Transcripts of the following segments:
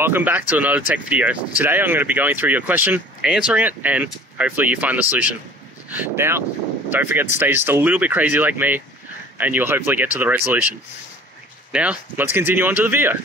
welcome back to another tech video. Today I'm going to be going through your question, answering it, and hopefully you find the solution. Now, don't forget to stay just a little bit crazy like me, and you'll hopefully get to the resolution. Now, let's continue on to the video.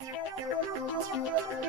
Música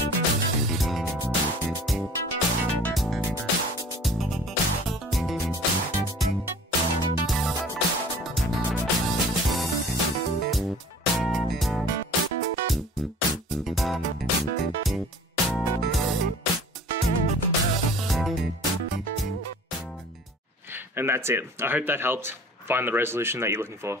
And that's it. I hope that helped find the resolution that you're looking for.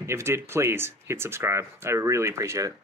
If it did, please hit subscribe. I really appreciate it.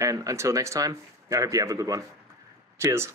And until next time, I hope you have a good one. Cheers.